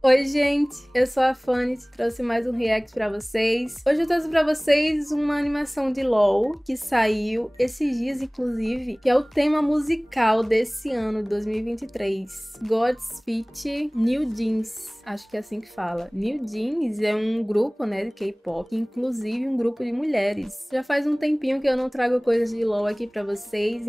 Oi, gente, eu sou a Fanny, trouxe mais um react para vocês. Hoje eu trouxe para vocês uma animação de LOL que saiu esses dias, inclusive, que é o tema musical desse ano, 2023. God's Feet New Jeans, acho que é assim que fala. New Jeans é um grupo, né, de K-pop, inclusive um grupo de mulheres. Já faz um tempinho que eu não trago coisas de LOL aqui para vocês,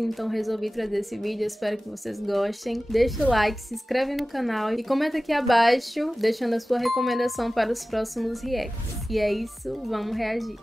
então resolvi trazer esse vídeo, espero que vocês gostem. Deixa o like, se inscreve no canal e comenta aqui abaixo deixando a sua recomendação para os próximos reacts. E é isso, vamos reagir.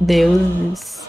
Deuses.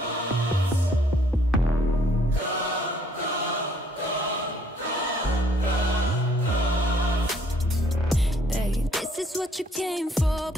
This is what you came for,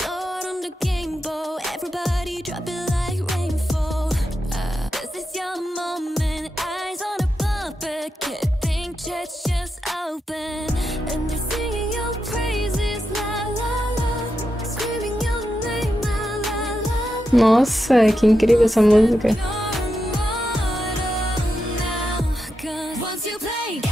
Nossa, que incrível essa música.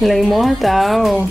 Ela é imortal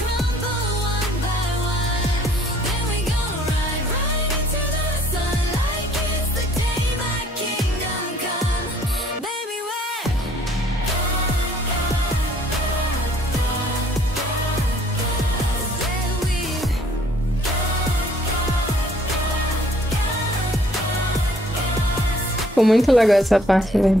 Ficou muito legal essa parte, velho.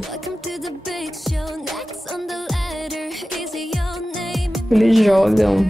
Eles jogam.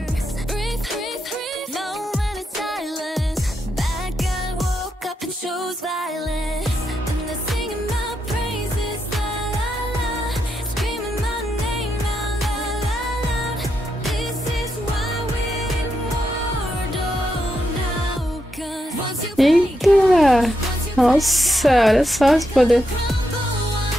Eita! Nossa, olha só esse poder.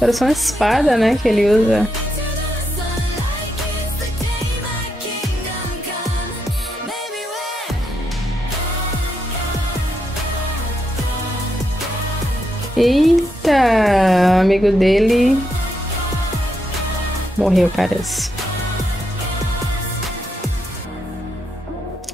Parece uma espada, né, que ele usa. Eita, amigo dele morreu, parece.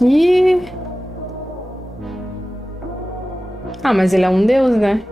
Ih. Ah, mas ele é um deus, né?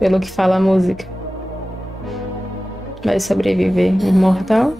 Pelo que fala a música. Vai sobreviver imortal.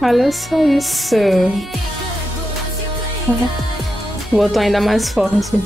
Olha só isso. O outro ainda mais forte.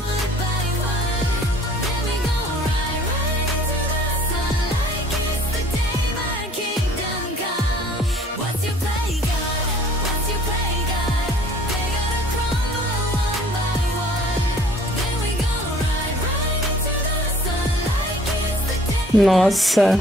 Nossa.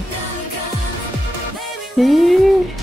Ih.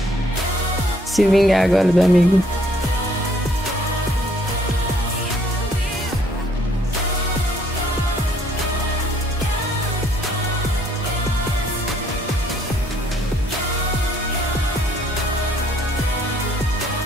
Se vingar agora do amigo.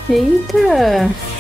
Eita!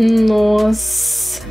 Nossa.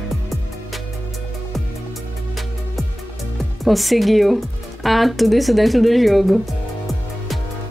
Conseguiu. Ah, tudo isso dentro do jogo.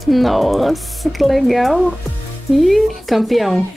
Nossa, que legal. Ih, campeão.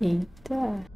Eita.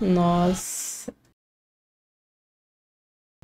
Nossa.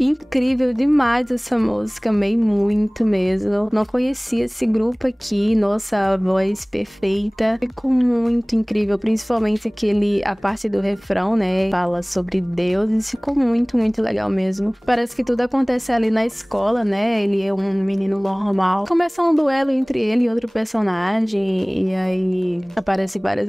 Incrível demais essa música, amei muito mesmo. Não conhecia esse grupo aqui, nossa voz perfeita. Ficou muito incrível, principalmente aquele a parte do refrão, né? Fala sobre Deus, e ficou muito, muito legal mesmo. Parece que tudo acontece ali na escola, né? Ele é um menino normal. Começa um duelo entre ele e outro personagem e aí aparecem várias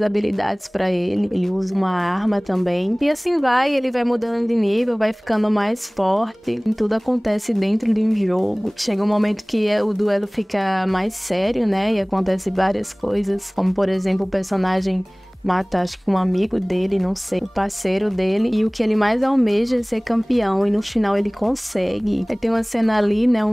habilidades para ele. Ele usa uma arma também. E assim vai, ele vai mudando de nível, vai ficando mais forte. E tudo acontece dentro de um jogo. Chega um momento que é, o duelo fica mais sério, né? E acontece várias coisas, como por exemplo o personagem mata, acho que um amigo dele, não sei, o parceiro dele, e o que ele mais almeja é ser campeão, e no final ele consegue. Aí tem uma cena ali, né, um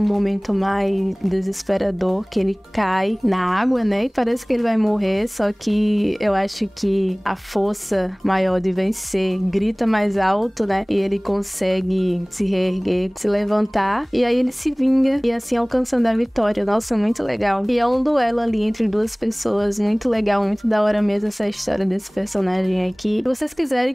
momento mais desesperador, que ele cai na água, né, e parece que ele vai morrer, só que eu acho que a força maior de vencer grita mais alto, né, e ele consegue se reerguer, se levantar, e aí ele se vinga, e assim alcançando a vitória. Nossa, muito legal. E é um duelo ali entre duas pessoas, muito legal, muito da hora mesmo essa história história desse personagem aqui. Se vocês quiserem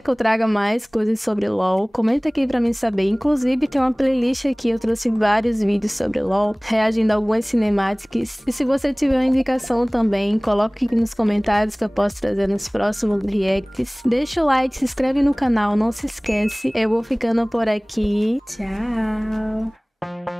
que eu traga mais coisas sobre LoL, comenta aqui pra mim saber. Inclusive, tem uma playlist aqui, eu trouxe vários vídeos sobre LoL, reagindo a algumas cinemáticas. E se você tiver uma indicação também, coloque aqui nos comentários que eu posso trazer nos próximos reacts. Deixa o like, se inscreve no canal, não se esquece. Eu vou ficando por aqui. Tchau!